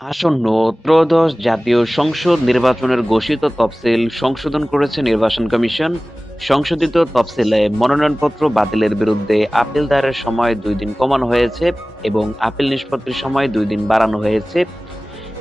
আসন্ন ত্রয়োদশ জাতীয় সংসদ নির্বাচনের ঘোষিত তফসিল সংশোধন করেছে নির্বাচন কমিশন। সংশোধিত তফসিলে মনোনয়নপত্র বাতিলের বিরুদ্ধে আপিল দায়েরের সময় দুই দিন কমানো হয়েছে এবং আপিল নিষ্পত্তির সময় দুই দিন বাড়ানো হয়েছে।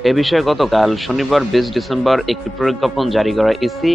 এ বিষয়ে গতকাল শনিবার বিশ ডিসেম্বর একটি প্রজ্ঞাপন জারি করা ইসি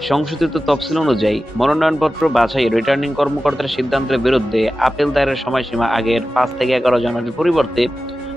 সংশোধিত তফসিল অনুযায়ী মনোনয়নপত্র বাছাই রিটার্নিং কর্মকর্তার সিদ্ধান্তের বিরুদ্ধে আপিল দায়েরের সময়সীমা আগের পাঁচ থেকে এগারো জানুয়ারির পরিবর্তে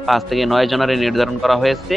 পাঁচ থেকে নয় জানুয়ারি নির্ধারণ করা হয়েছে।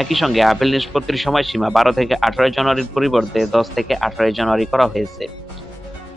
একই সঙ্গে আপিল নিষ্পত্তির সময়সীমা বারো থেকে আঠারোই জানুয়ারির পরিবর্তে দশ থেকে আঠারোই জানুয়ারি করা হয়েছে।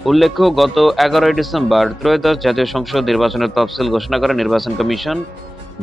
উল্লেখ্য, গত এগারোই ডিসেম্বর ত্রয়োদশ জাতীয় সংসদ নির্বাচনের তফসিল ঘোষণা করে নির্বাচন কমিশন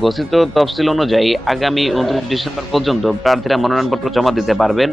ঘোষিত তফসিল অনুযায়ী আগামী উনত্রিশ ডিসেম্বর পর্যন্ত প্রার্থীরা মনোনয়নপত্র জমা দিতে পারবেন।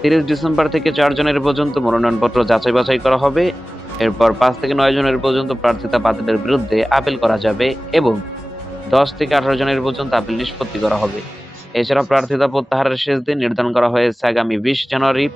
তিরিশ ডিসেম্বর থেকে চার জনের পর্যন্ত মনোনয়নপত্র যাচাই বাছাই করা হবে। এরপর পাঁচ থেকে নয় জানুয়ারি পর্যন্ত প্রার্থিতা বাতিলের বিরুদ্ধে আপিল করা যাবে এবং দশ থেকে আঠারো জনের পর্যন্ত আপিল নিষ্পত্তি করা হবে। এছাড়া প্রার্থিতা প্রত্যাহারের শেষ দিন নির্ধারণ করা হয়েছে আগামী বিশ জানুয়ারি।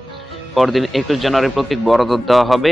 পরদিন একুশ জানুয়ারি প্রতীক বরাদ্দ দেওয়া হবে।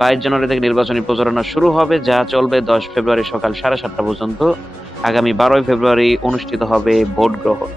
বাইশ জানুয়ারি থেকে নির্বাচনী প্রচারণা শুরু হবে, যা চলবে দশ ফেব্রুয়ারি সকাল সাড়ে সাতটা পর্যন্ত। আগামী বারোই ফেব্রুয়ারি অনুষ্ঠিত হবে ভোট গ্রহণ